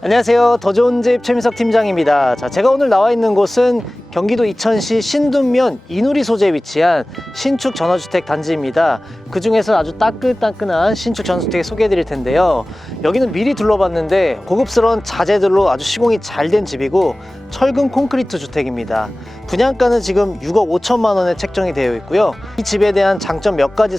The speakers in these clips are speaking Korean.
안녕하세요. 더 좋은 집 최민석 팀장입니다. 자, 제가 오늘 나와 있는 곳은 경기도 이천시 신둔면 이누리 소재에 위치한 신축 전원주택 단지입니다. 그 중에서 아주 따끈따끈한 신축 전원주택 소개해 드릴 텐데요. 여기는 미리 둘러봤는데 고급스러운 자재들로 아주 시공이 잘 된 집이고 철근 콘크리트 주택입니다. 분양가는 지금 6억 5천만 원에 책정이 되어 있고요. 이 집에 대한 장점 몇 가지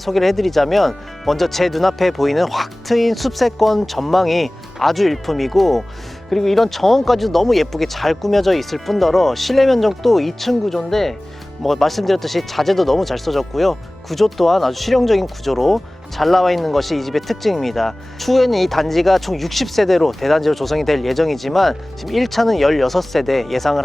소개를 해드리자면 먼저 제 눈앞에 보이는 확 트인 숲세권 전망이 아주 일품이고 그리고 이런 정원까지도 너무 예쁘게 잘 꾸며져 있을 뿐더러 실내 면적도 2층 구조인데 뭐 말씀드렸듯이 자재도 너무 잘 써졌고요. 구조 또한 아주 실용적인 구조로 잘 나와 있는 것이 이 집의 특징입니다. 추후에는 이 단지가 총 60세대로 대단지로 조성이 될 예정이지만 지금 1차는 16세대 예상을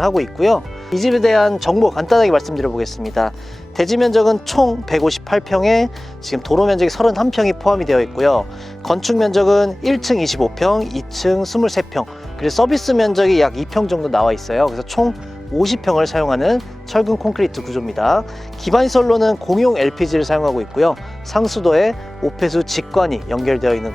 하고 있고요. 이 집에 대한 정보 간단하게 말씀드려 보겠습니다. 대지 면적은 총 158평에 지금 도로 면적이 31평이 포함이 되어 있고요. 건축 면적은 1층 25평, 2층 23평, 그리고 서비스 면적이 약 2평 정도 나와 있어요. 그래서 총 50평을 사용하는 철근 콘크리트 구조입니다. 기반시설로는 공용 LPG를 사용하고 있고요. 상수도에 오폐수 직관이 연결되어 있는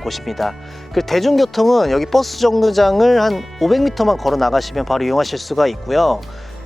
곳입니다. 그리고 대중교통은 여기 버스 정류장을 한 500m만 걸어 나가시면 바로 이용하실 수가 있고요.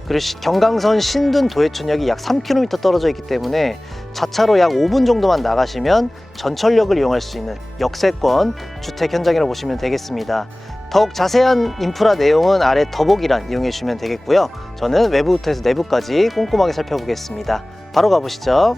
그리고 시- 경강선 신둔 도해촌역이 약 3km 떨어져 있기 때문에 자차로 약 5분 정도만 나가시면 전철역을 이용할 수 있는 역세권 주택 현장이라고 보시면 되겠습니다. 더욱 자세한 인프라 내용은 아래 더보기란 이용해 주시면 되겠고요. 저는 외부부터 해서 내부까지 꼼꼼하게 살펴보겠습니다. 바로 가보시죠.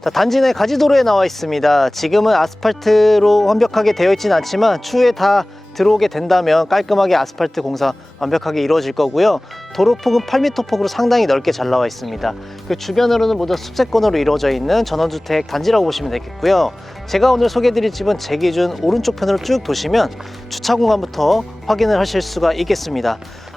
자, 단지 내 가지도로에 나와 있습니다. 지금은 아스팔트로 완벽하게 되어 있지는 않지만 추후에 다 들어오게 된다면 깔끔하게 아스팔트 공사 완벽하게 이루어질 거고요. 도로 폭은 8m 폭으로 상당히 넓게 잘 나와 있습니다. 그 주변으로는 모두 숲세권으로 이루어져 있는 전원주택 단지라고 보시면 되겠고요. 제가 오늘 소개해드릴 집은 제 기준 오른쪽 편으로 쭉 도시면 주차 공간부터 확인을 하실 수가 있겠습니다.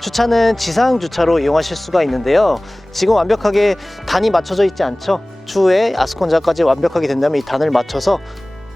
주차는 지상 주차로 이용하실 수가 있는데요. 지금 완벽하게 단이 맞춰져 있지 않죠? 추후에 아스콘자까지 완벽하게 된다면 이 단을 맞춰서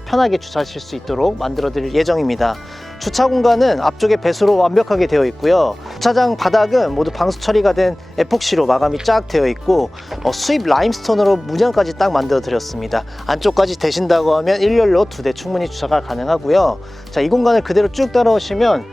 편하게 주차하실 수 있도록 만들어 드릴 예정입니다. 주차 공간은 앞쪽에 배수로 완벽하게 되어 있고요. 주차장 바닥은 모두 방수 처리가 된 에폭시로 마감이 쫙 되어 있고 어, 수입 라임스톤으로 문양까지 딱 만들어 드렸습니다. 안쪽까지 되신다고 하면 일렬로 두 대 충분히 주차가 가능하고요. 자, 이 공간을 그대로 쭉 따라오시면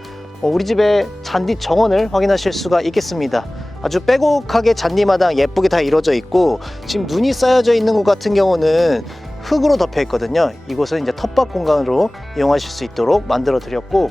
어, 우리 집의 잔디 정원을 확인하실 수가 있겠습니다. 아주 빼곡하게 잔디마당 예쁘게 다 이루어져 있고 지금 눈이 쌓여져 있는 곳 같은 경우는 흙으로 덮여 있거든요. 이곳은 이제 텃밭 공간으로 이용하실 수 있도록 만들어 드렸고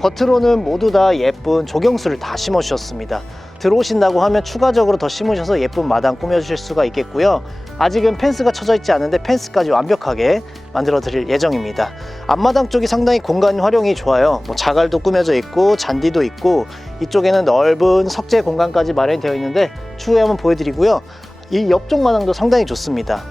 겉으로는 모두 다 예쁜 조경수를 다 심어 주셨습니다. 들어오신다고 하면 추가적으로 더 심으셔서 예쁜 마당 꾸며 주실 수가 있겠고요. 아직은 펜스가 쳐져 있지 않은데 펜스까지 완벽하게 만들어 드릴 예정입니다. 앞마당 쪽이 상당히 공간 활용이 좋아요. 뭐 자갈도 꾸며져 있고 잔디도 있고 이쪽에는 넓은 석재 공간까지 마련이 되어 있는데 추후에 한번 보여드리고요. 이 옆쪽 마당도 상당히 좋습니다.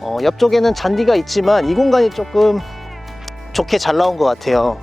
어, 옆쪽에는 잔디가 있지만 이 공간이 조금 좋게 잘 나온 것 같아요.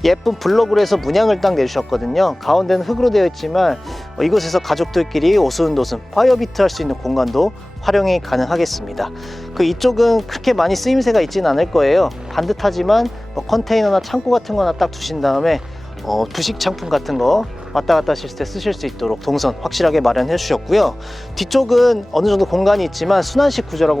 예쁜 블록으로 해서 문양을 딱 내주셨거든요. 가운데는 흙으로 되어 있지만 어, 이곳에서 가족들끼리 오순도순 파이어비트 할 수 있는 공간도 활용이 가능하겠습니다. 그 이쪽은 그렇게 많이 쓰임새가 있지는 않을 거예요. 반듯하지만 뭐 컨테이너나 창고 같은 거나 딱 두신 다음에 어, 부식 창품 같은 거 왔다 갔다 하실 때 쓰실 수 있도록 동선 확실하게 마련해 주셨고요. 뒤쪽은 어느 정도 공간이 있지만 순환식 구조라고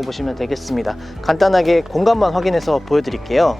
보시면 되겠습니다. 간단하게 공간만 확인해서 보여드릴게요.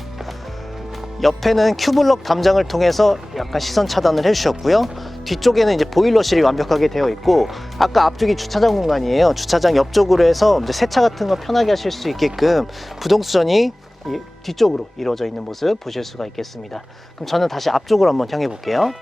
옆에는 큐블럭 담장을 통해서 약간 시선 차단을 해주셨고요. 뒤쪽에는 이제 보일러실이 완벽하게 되어 있고 아까 앞쪽이 주차장 공간이에요. 주차장 옆쪽으로 해서 이제 세차 같은 거 편하게 하실 수 있게끔 부동수전이 이 뒤쪽으로 이루어져 있는 모습 보실 수가 있겠습니다. 그럼 저는 다시 앞쪽으로 한번 향해 볼게요.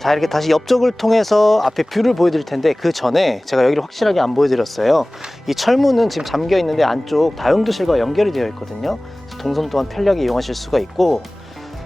자 이렇게 다시 옆쪽을 통해서 앞에 뷰를 보여드릴 텐데 그 전에 제가 여기를 확실하게 안 보여드렸어요 이 철문은 지금 잠겨 있는데 안쪽 다용도실과 연결이 되어 있거든요 동선 또한 편리하게 이용하실 수가 있고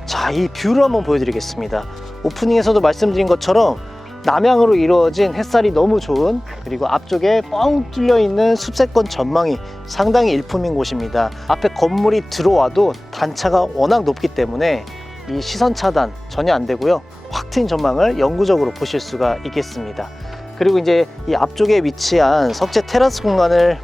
자 이 뷰를 한번 보여드리겠습니다 오프닝에서도 말씀드린 것처럼 남향으로 이루어진 햇살이 너무 좋은 그리고 앞쪽에 뻥 뚫려 있는 숲세권 전망이 상당히 일품인 곳입니다 앞에 건물이 들어와도 단차가 워낙 높기 때문에 이 시선 차단 전혀 안 되고요. 확 트인 전망을 영구적으로 보실 수가 있겠습니다. 그리고 이제 이 앞쪽에 위치한 석재 테라스 공간을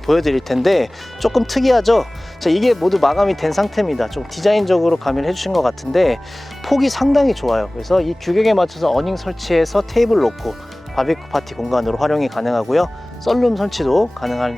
보여드릴 텐데 조금 특이하죠? 자, 이게 모두 마감이 된 상태입니다. 좀 디자인적으로 가미를 해주신 것 같은데 폭이 상당히 좋아요. 그래서 이 규격에 맞춰서 어닝 설치해서 테이블 놓고 바비큐 파티 공간으로 활용이 가능하고요. 썰룸 설치도 가능한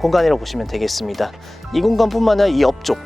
공간이라고 보시면 되겠습니다. 이 공간뿐만 아니라 이 옆쪽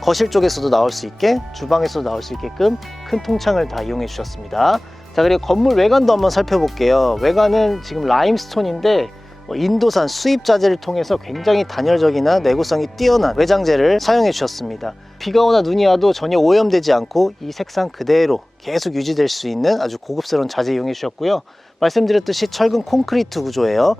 거실 쪽에서도 나올 수 있게 주방에서도 나올 수 있게끔 큰 통창을 다 이용해 주셨습니다. 자 그리고 건물 외관도 한번 살펴볼게요. 외관은 지금 라임스톤인데 어, 인도산 수입 자재를 통해서 굉장히 단열적이나 내구성이 뛰어난 외장재를 사용해 주셨습니다. 비가 오나 눈이 와도 전혀 오염되지 않고 이 색상 그대로 계속 유지될 수 있는 아주 고급스러운 자재 이용해 주셨고요. 말씀드렸듯이 철근 콘크리트 구조예요.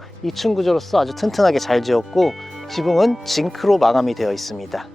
2층 구조로서 아주 튼튼하게 잘 지었고 지붕은 징크로 마감이 되어 있습니다.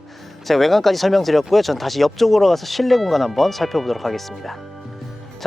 제가 외관까지 설명드렸고요. 전 다시 옆쪽으로 가서 실내 공간 한번 살펴보도록 하겠습니다.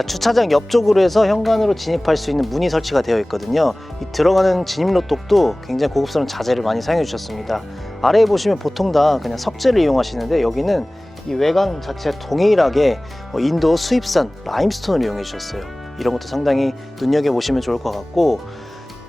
자, 주차장 옆쪽으로 해서 현관으로 진입할 수 있는 문이 설치가 되어 있거든요. 이 들어가는 진입로독도 굉장히 고급스러운 자재를 많이 사용해 주셨습니다. 아래에 보시면 보통 다 그냥 석재를 이용하시는데 여기는 이 외관 자체 동일하게 어, 인도 수입산 라임스톤을 이용해 주셨어요. 이런 것도 상당히 눈여겨 보시면 좋을 것 같고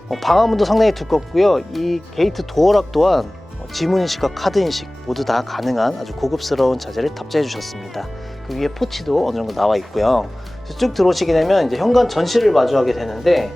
어, 방화문도 상당히 두껍고요. 이 게이트 도어락 또한 어, 지문 인식과 카드 인식 모두 다 가능한 아주 고급스러운 자재를 탑재해 주셨습니다. 그 위에 포치도 어느 정도 나와 있고요. 쭉 들어오시게 되면 이제 현관 전실을 마주하게 되는데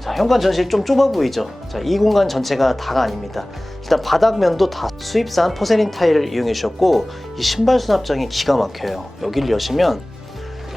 자, 현관 전실 좀 좁아 보이죠? 자, 이 공간 전체가 다가 아닙니다. 일단 바닥면도 다 수입산 포세린 타일을 이용해 주셨고 이 신발 수납장이 기가 막혀요. 여기를 여시면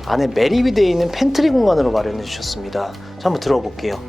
안에 매립이 되어 있는 팬트리 공간으로 마련해 주셨습니다. 자, 한번 들어볼게요.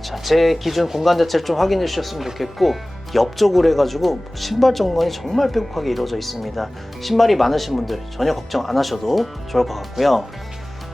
자, 제 기준 공간 자체를 좀 확인해 주셨으면 좋겠고 옆쪽으로 해가지고 신발 정관이 정말 빼곡하게 이루어져 있습니다. 신발이 많으신 분들 전혀 걱정 안 하셔도 좋을 것 같고요.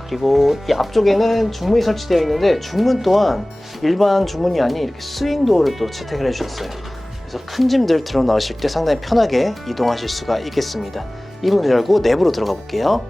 그리고 이 앞쪽에는 중문이 설치되어 있는데 중문 또한 일반 중문이 아닌 이렇게 스윙 도어를 또 채택을 해주셨어요. 그래서 큰 짐들 들어 나오실 때 상당히 편하게 이동하실 수가 있겠습니다. 이 문을 열고 내부로 들어가 볼게요.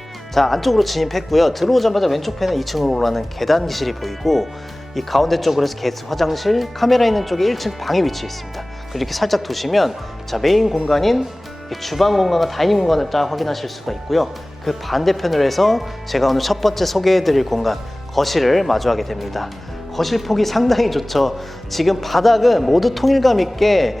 자 안쪽으로 진입했고요. 들어오자마자 왼쪽 편에 2층으로 올라가는 계단 기실이 보이고 이 가운데 쪽으로 해서 게스트 화장실, 카메라 있는 쪽에 1층 방이 위치해 있습니다. 그리고 이렇게 살짝 도시면 자 메인 공간인 이 주방 공간과 다이닝 공간을 딱 확인하실 수가 있고요. 그 반대편으로 해서 제가 오늘 첫 번째 소개해드릴 공간 거실을 마주하게 됩니다. 거실 폭이 상당히 좋죠. 지금 바닥은 모두 통일감 있게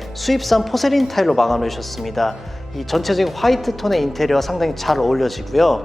수입산 포세린 타일로 마감해 주셨습니다. 이 전체적인 화이트 톤의 인테리어와 상당히 잘 어울려지고요.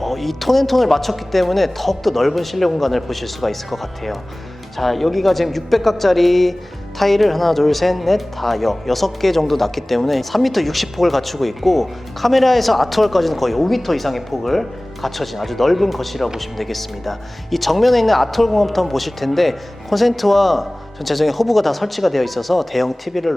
어, 이 톤앤톤을 맞췄기 때문에 더욱더 넓은 실내 공간을 보실 수가 있을 것 같아요. 자, 여기가 지금 600각짜리 타일을 하나, 둘, 셋, 넷, 다 여, 여섯 개 정도 났기 때문에 3m 60폭을 갖추고 있고 카메라에서 아트월까지는 거의 5m 이상의 폭을 갖춰진 아주 넓은 거실이라고 보시면 되겠습니다. 이 정면에 있는 공간부터 한번 보실 텐데 콘센트와 전체적인 허브가 다 설치가 되어 있어서 대형 TV를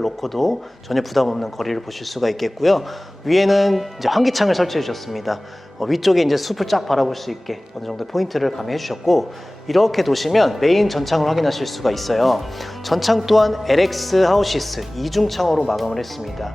놓고도 전혀 부담 없는 거리를 보실 수가 있겠고요. 위에는 이제 환기창을 설치해 주셨습니다. 어, 위쪽에 이제 숲을 쫙 바라볼 수 있게 어느 정도 포인트를 가미해 주셨고 이렇게 도시면 메인 전창을 확인하실 수가 있어요. 전창 또한 LX 하우시스 이중창으로 마감을 했습니다.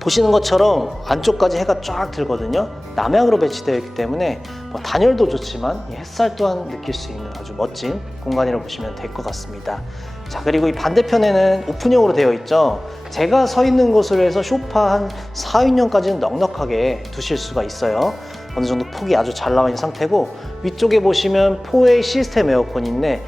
보시는 것처럼 안쪽까지 해가 쫙 들거든요. 남향으로 배치되어 있기 때문에 뭐 단열도 좋지만 이 햇살 또한 느낄 수 있는 아주 멋진 공간이라고 보시면 될 것 같습니다. 자 그리고 이 반대편에는 오픈형으로 되어 있죠. 제가 서 있는 곳으로 해서 소파 한 4인용까지는 넉넉하게 두실 수가 있어요. 어느 정도 폭이 아주 잘 나와 있는 상태고 위쪽에 보시면 4웨이 시스템 에어컨인데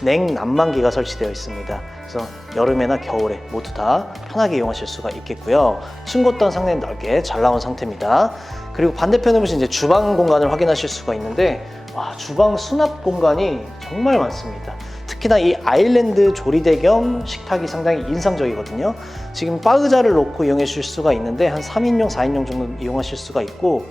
냉난방기가 설치되어 있습니다. 그래서 여름에나 겨울에 모두 다 편하게 이용하실 수가 있겠고요. 층고 또한 상당히 넓게 잘 나온 상태입니다. 그리고 반대편에 보시면 이제 주방 공간을 확인하실 수가 있는데 와 주방 수납 공간이 정말 많습니다. 특히나 이 아일랜드 조리대 겸 식탁이 상당히 인상적이거든요. 지금 바 의자를 놓고 이용해 주실 수가 있는데 한 3인용, 4인용 정도 이용하실 수가 있고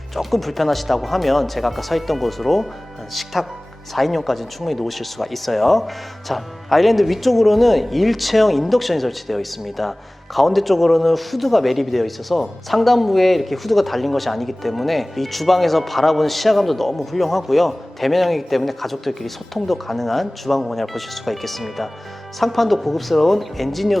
조금 불편하시다고 하면 제가 아까 서 있던 곳으로 한 식탁 4인용까지는 충분히 놓으실 수가 있어요. 자, 아일랜드 위쪽으로는 일체형 인덕션이 설치되어 있습니다. 가운데 쪽으로는 후드가 매립이 되어 있어서 상단부에 이렇게 후드가 달린 것이 아니기 때문에 이 주방에서 바라보는 시야감도 너무 훌륭하고요. 대면형이기 때문에 가족들끼리 소통도 가능한 주방 공간이라 보실 수가 있겠습니다. 상판도 고급스러운 엔지니어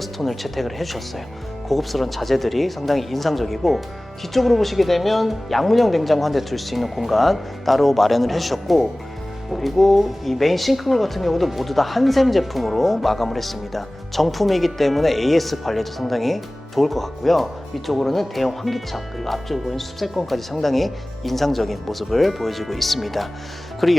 스톤을 채택을 해주셨어요. 고급스러운 자재들이 상당히 인상적이고 뒤쪽으로 보시게 되면 양문형 냉장고 한 대 둘 수 있는 공간 따로 마련을 해주셨고 그리고 이 메인 싱크볼 같은 경우도 모두 다 한샘 제품으로 마감을 했습니다. 정품이기 때문에 AS 관리도 상당히 좋을 것 같고요. 위쪽으로는 대형 환기창 그리고 앞쪽으로 보이는 숲세권까지 상당히 인상적인 모습을 보여주고 있습니다. 그리고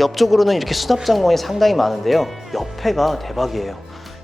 옆쪽으로는 이렇게 수납장공이 상당히 많은데요. 옆에가 대박이에요.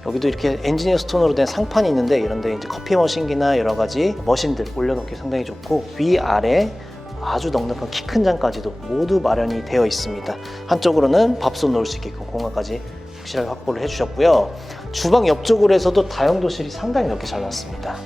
여기도 이렇게 엔지니어 스톤으로 된 상판이 있는데 이런데 이제 커피 머신기나 여러 가지 머신들 올려놓기 상당히 좋고 위 아래 아주 넉넉한 키 큰 장까지도 모두 마련이 되어 있습니다. 한쪽으로는 밥솥 놓을 수 있게끔 공간까지 확실하게 확보를 해주셨고요. 주방 옆쪽으로 해서도 다용도실이 상당히 넓게 잘 나왔습니다.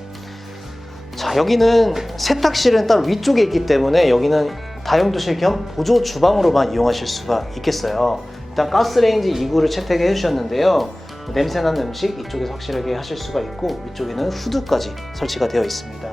자 여기는 세탁실은 따로 위쪽에 있기 때문에 여기는 다용도실 겸 보조 주방으로만 이용하실 수가 있겠어요. 일단 가스레인지 2구를 채택해 주셨는데요. 뭐 냄새나는 음식 이쪽에서 확실하게 하실 수가 있고 위쪽에는 후드까지 설치가 되어 있습니다.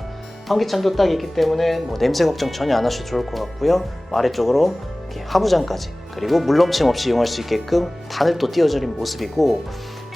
환기창도 딱 있기 때문에 뭐 냄새 걱정 전혀 안 하셔도 좋을 것 같고요. 뭐 아래쪽으로 이렇게 하부장까지 그리고 물넘침 없이 이용할 수 있게끔 단을 또 띄워드린 모습이고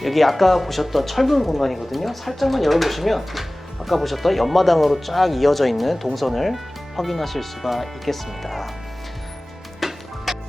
여기 아까 보셨던 철분 공간이거든요. 살짝만 열어보시면 아까 보셨던 옆마당으로 쫙 이어져 있는 동선을 확인하실 수가 있겠습니다.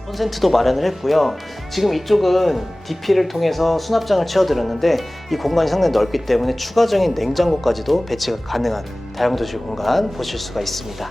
콘센트도 마련을 했고요. 지금 이쪽은 DP를 통해서 수납장을 채워드렸는데 이 공간이 상당히 넓기 때문에 추가적인 냉장고까지도 배치가 가능한 다용도실 공간 보실 수가 있습니다.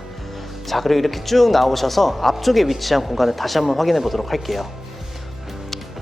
자 그리고 이렇게 쭉 나오셔서 앞쪽에 위치한 공간을 다시 한번 확인해 보도록 할게요.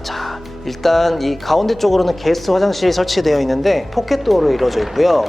자 일단 이 가운데 쪽으로는 게스트 화장실이 설치되어 있는데 포켓 도어로 이루어져 있고요.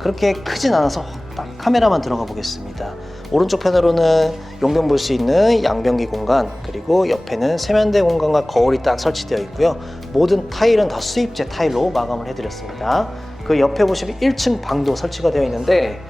그렇게 크진 않아서 딱 카메라만 들어가 보겠습니다. 오른쪽 편으로는 용변 볼 수 있는 양변기 공간 그리고 옆에는 세면대 공간과 거울이 딱 설치되어 있고요. 모든 타일은 다 수입제 타일로 마감을 해드렸습니다. 그 옆에 보시면 1층 방도 설치가 되어 있는데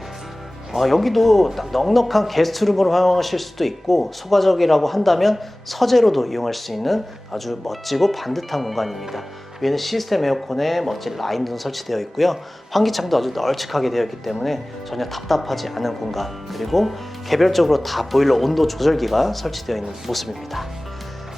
어, 여기도 딱 넉넉한 게스트룸으로 활용하실 수도 있고 소가적이라고 한다면 서재로도 이용할 수 있는 아주 멋지고 반듯한 공간입니다. 위에는 시스템 에어컨에 멋진 라인도 설치되어 있고요. 환기창도 아주 널찍하게 되어 있기 때문에 전혀 답답하지 않은 공간 그리고 개별적으로 다 보일러 온도 조절기가 설치되어 있는 모습입니다.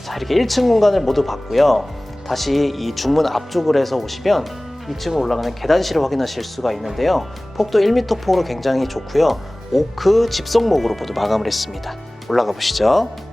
자 이렇게 1층 공간을 모두 봤고요. 다시 이 중문 앞쪽으로 해서 오시면 2층으로 올라가는 계단실을 확인하실 수가 있는데요. 폭도 1m 폭으로 굉장히 좋고요. 오크 집성목으로 모두 마감을 했습니다. 올라가 보시죠.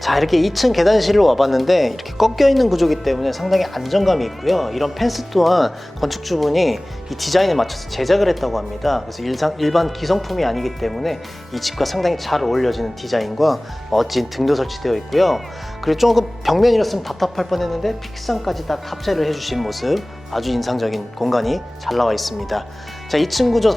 자 이렇게 2층 계단실로 와봤는데 이렇게 꺾여 있는 구조이기 때문에 상당히 안정감이 있고요. 이런 펜스 또한 건축주분이 이 디자인에 맞춰서 제작을 했다고 합니다. 그래서 일상, 일반 기성품이 아니기 때문에 이 집과 상당히 잘 어울려지는 디자인과 멋진 등도 설치되어 있고요. 그리고 조금 벽면이었으면 답답할 뻔했는데 픽상까지 다 탑재를 해주신 모습 아주 인상적인 공간이 잘 나와 있습니다. 자, 2층 구조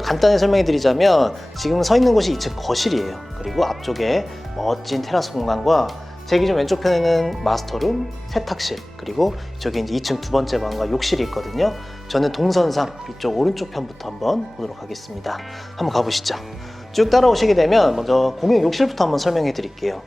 간단히 설명해 드리자면 지금 서 있는 곳이 2층 거실이에요. 그리고 앞쪽에 멋진 테라스 공간과 제 기준 왼쪽 편에는 마스터룸, 세탁실, 그리고 이쪽에 이제 2층 두 번째 방과 욕실이 있거든요. 저는 동선상 이쪽 오른쪽 편부터 한번 보도록 하겠습니다. 한번 가보시죠. 쭉 따라오시게 되면 먼저 공용 욕실부터 한번 설명해 드릴게요.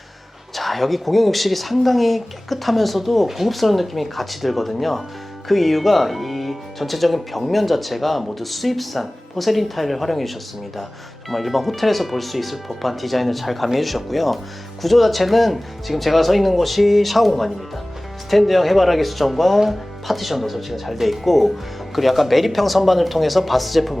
자, 여기 공용 욕실이 상당히 깨끗하면서도 고급스러운 느낌이 같이 들거든요. 그 이유가 이 전체적인 벽면 자체가 모두 수입산 포세린 타일을 활용해 주셨습니다. 정말 일반 호텔에서 볼 수 있을 법한 디자인을 잘 가미해 주셨고요. 구조 자체는 지금 제가 서 있는 곳이 샤워 공간입니다. 스탠드형 해바라기 수전과 파티션도 설치가 잘 돼 있고 그리고 약간 메리평 선반을 통해서 바스 제품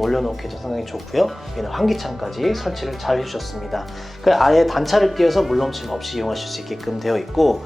올려놓기도 상당히 좋고요. 여기는 환기창까지 설치를 잘 해주셨습니다. 그 아예 단차를 띄어서 물넘침 없이 이용하실 수 있게끔 되어 있고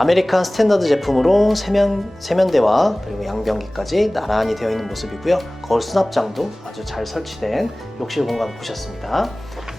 아메리칸 스탠다드 제품으로 세면, 세면대와 그리고 양변기까지 나란히 되어 있는 모습이고요. 거울 수납장도 아주 잘 설치된 욕실 공간 보셨습니다.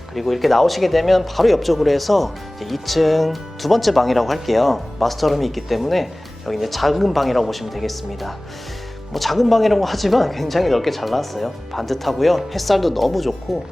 그리고 이렇게 나오시게 되면 바로 옆쪽으로 해서 이제 2층 두 번째 방이라고 할게요. 마스터룸이 있기 때문에 여기 이제 작은 방이라고 보시면 되겠습니다. 뭐 작은 방이라고 하지만 굉장히 넓게 잘 나왔어요. 반듯하고요. 햇살도 너무 좋고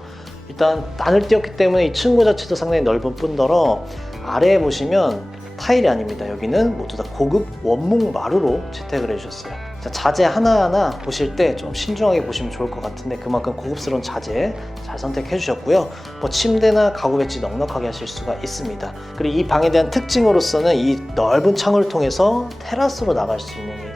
일단 단을 띄웠기 때문에 이 층고 자체도 상당히 넓은 뿐더러 아래에 보시면 타일이 아닙니다. 여기는 모두 다 고급 원목 마루로 채택을 해주셨어요. 자, 자재 하나하나 보실 때 좀 신중하게 보시면 좋을 것 같은데 그만큼 고급스러운 자재 잘 선택해 주셨고요. 뭐 침대나 가구 배치 넉넉하게 하실 수가 있습니다. 그리고 이 방에 대한 특징으로서는 이 넓은 창을 통해서 테라스로 나갈 수 있는 게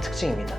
특징입니다.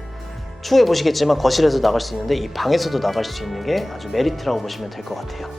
추후에 보시겠지만 거실에서 나갈 수 있는데 이 방에서도 나갈 수 있는 게 아주 메리트라고 보시면 될 것 같아요.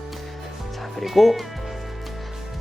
자 그리고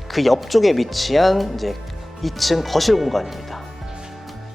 그 옆쪽에 위치한 이제 2층 거실 공간입니다.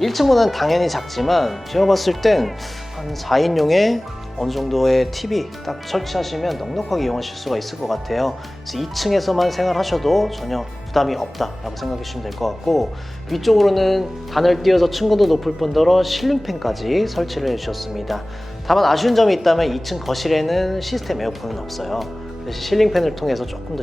1층보다는 당연히 작지만 제가 봤을 땐 한 4인용의 어느 정도의 TV 딱 설치하시면 넉넉하게 이용하실 수가 있을 것 같아요. 그래서 2층에서만 생활하셔도 전혀 부담이 없다라고 생각해 주시면 될 것 같고 위쪽으로는 단을 띄어서 층고도 높을 뿐더러 실링팬까지 설치를 해주셨습니다. 다만 아쉬운 점이 있다면 2층 거실에는 시스템 에어컨은 없어요. 그래서 실링팬을 통해서 조금 더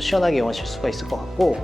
시원하게 이용하실 수가 있을 것 같고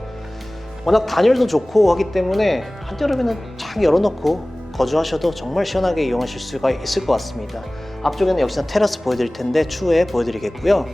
워낙 단열도 좋고 하기 때문에 한여름에는 쫙 열어놓고 거주하셔도 정말 시원하게 이용하실 수가 있을 것 같습니다. 앞쪽에는 역시나 테라스 보여드릴 텐데 추후에 보여드리겠고요.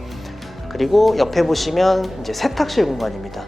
그리고 옆에 보시면 이제 세탁실 공간입니다.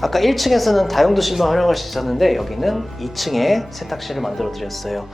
아까 1층에서는 다용도실만 활용할 수 있었는데 여기는 2층에 세탁실을 만들어 드렸어요.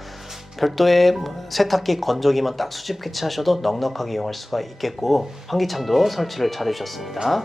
별도의 뭐 세탁기, 건조기만 딱 수집 캐치하셔도 넉넉하게 이용할 수가 있겠고 환기창도 설치를 잘 해주셨습니다.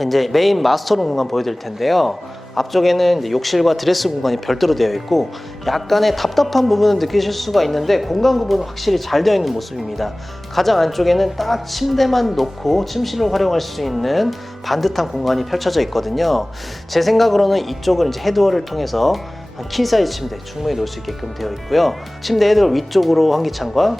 이제 메인 마스터룸 공간 보여드릴 텐데요. 앞쪽에는 욕실과 드레스 공간이 별도로 되어 있고 약간의 답답한 부분은 느끼실 수가 있는데 공간 구분은 확실히 잘 되어 있는 모습입니다. 가장 안쪽에는 딱 침대만 놓고 침실을 활용할 수 있는 반듯한 공간이 펼쳐져 있거든요. 제 생각으로는 이쪽은 이제 헤드워를 통해서 한킹 사이즈 침대 충분히 놓을 수 있게끔 되어 있고요. 침대 헤드월 위쪽으로 환기창과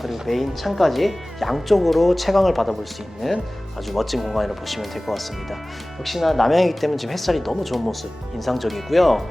그리고 메인 창까지 양쪽으로 채광을 받아볼 수 있는 아주 멋진 공간이라고 보시면 될 것 같습니다. 역시나 남양이기 때문에 지금 햇살이 너무 좋은 모습 인상적이고요.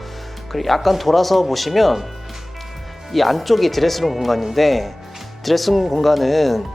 그리고 약간 돌아서 보시면 이 안쪽이 드레스룸 공간인데 드레스룸 공간은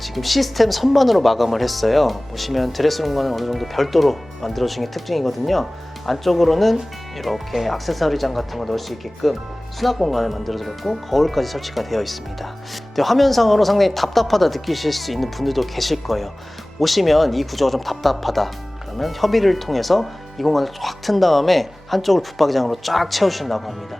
지금 시스템 선반으로 마감을 했어요. 보시면 드레스룸 공간은 어느 정도 별도로 만들어준 게 특징이거든요. 안쪽으로는 이렇게 액세서리장 같은 거 넣을 수 있게끔 수납 공간을 만들어드렸고 거울까지 설치가 되어 있습니다. 화면상으로 상당히 답답하다 느끼실 수 있는 분들도 계실 거예요. 오시면 이 구조가 좀 답답하다. 그러면 협의를 통해서 이 공간을 쫙 튼 다음에 한쪽을 붙박이장으로 쫙 채우신다고 합니다.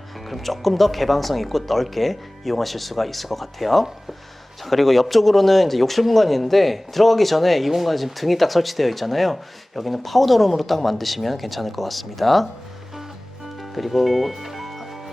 그럼 조금 더 개방성 있고 넓게 이용하실 수가 있을 것 같아요. 자, 그리고 옆쪽으로는 이제 욕실 공간이 있는데 들어가기 전에 이 공간에 지금 등이 딱 설치되어 있잖아요. 여기는 파우더룸으로 딱 만드시면 괜찮을 것 같습니다. 그리고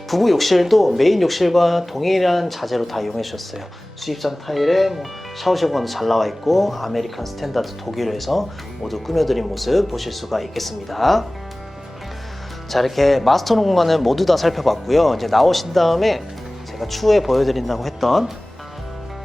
부부 욕실도 메인 욕실과 동일한 자재로 다 이용해 주셨어요. 수입산 타일에 뭐 샤워실 공간도 잘 나와 있고 아메리칸 스탠다드 독일에서 모두 꾸며드린 모습 보실 수가 있겠습니다. 자 이렇게 마스터룸 공간은 모두 다 살펴봤고요. 이제 나오신 다음에 제가 추후에 보여드린다고 했던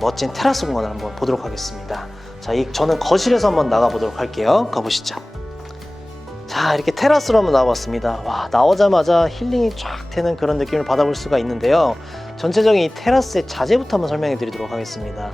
멋진 테라스 공간을 한번 보도록 하겠습니다. 자, 이 저는 거실에서 한번 나가 보도록 할게요. 가보시죠. 자, 이렇게 테라스로 한번 나와봤습니다. 와, 나오자마자 힐링이 쫙 되는 그런 느낌을 받아볼 수가 있는데요. 전체적인 이 테라스의 자재부터 한번 설명해 드리도록 하겠습니다.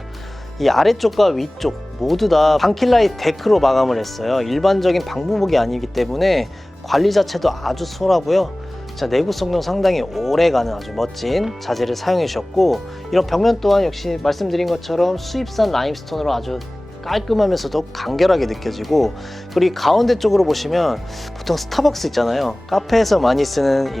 이 아래쪽과 위쪽 모두 다 방킬라이 데크로 마감을 했어요. 일반적인 방부목이 아니기 때문에 관리 자체도 아주 수월하고요. 자, 내구성도 상당히 오래가는 아주 멋진 자재를 사용해 주셨고 이런 벽면 또한 역시 말씀드린 것처럼 수입산 라임스톤으로 아주 깔끔하면서도 간결하게 느껴지고 그리고 이 가운데 쪽으로 보시면 보통 스타벅스 있잖아요. 카페에서 많이 쓰는 이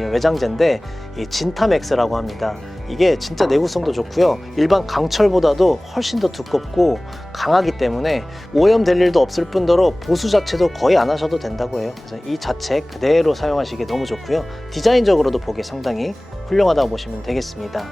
외장재인데 이 진타맥스라고 합니다. 이게 진짜 내구성도 좋고요. 일반 강철보다도 훨씬 더 두껍고 강하기 때문에 오염될 일도 없을 뿐더러 보수 자체도 거의 안 하셔도 된다고 해요. 그래서 이 자체 그대로 사용하시기 너무 좋고요. 디자인적으로도 보기 상당히 훌륭하다고 보시면 되겠습니다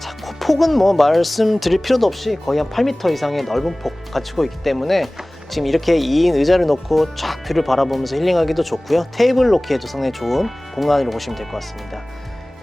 자, 그 폭은 뭐 말씀드릴 필요도 없이 거의 한 8m 이상의 넓은 폭 갖추고 있기 때문에 지금 이렇게 2인 의자를 놓고 쫙 뷰를 바라보면서 힐링하기도 좋고요. 테이블 놓기에도 상당히 좋은 공간으로 보시면 될 것 같습니다.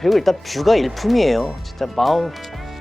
그리고 일단 뷰가 일품이에요. 진짜 마음,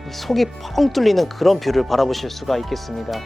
이 속이 뻥 뚫리는 그런 뷰를 바라보실 수가 있겠습니다.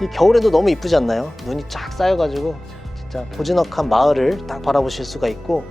이 겨울에도 너무 이쁘지 않나요? 눈이 쫙 쌓여가지고 진짜 고즈넉한 마을을 딱 바라보실 수가 있고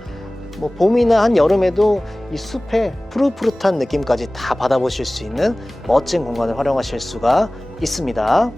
뭐 봄이나 한 여름에도 이 숲의 푸릇푸릇한 느낌까지 다 받아보실 수 있는 멋진 공간을 활용하실 수가 있습니다.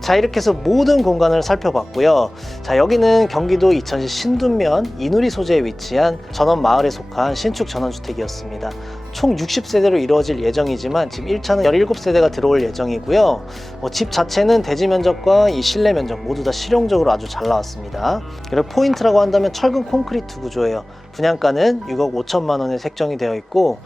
자 이렇게 해서 모든 공간을 살펴봤고요. 자 여기는 경기도 이천시 신둔면 이누리 소재에 위치한 전원 마을에 속한 신축 전원주택이었습니다. 총 60세대로 이루어질 예정이지만 지금 1차는 17세대가 들어올 예정이고요. 뭐집 자체는 대지 면적과 이 실내 면적 모두 다 실용적으로 아주 잘 나왔습니다. 그리고 포인트라고 한다면 철근 콘크리트 구조예요. 분양가는 6억 5천만 원에 책정이 되어 있고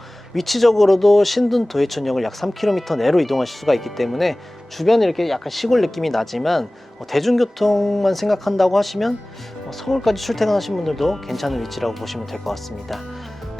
위치적으로도 신둔 도예천역을 약 3km 내로 이동하실 수가 있기 때문에 주변에 이렇게 약간 시골 느낌이 나지만 어, 대중교통만 생각한다고 하시면 어, 서울까지 출퇴근하신 분들도 괜찮은 위치라고 보시면 될 것 같습니다.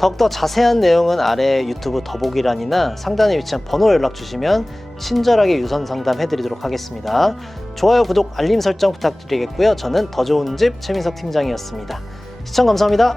더욱더 자세한 내용은 아래 유튜브 더보기란이나 상단에 위치한 번호 연락 주시면 친절하게 유선 상담 해드리도록 하겠습니다. 좋아요, 구독, 알림 설정 부탁드리겠고요. 저는 더 좋은 집 최민석 팀장이었습니다. 시청 감사합니다.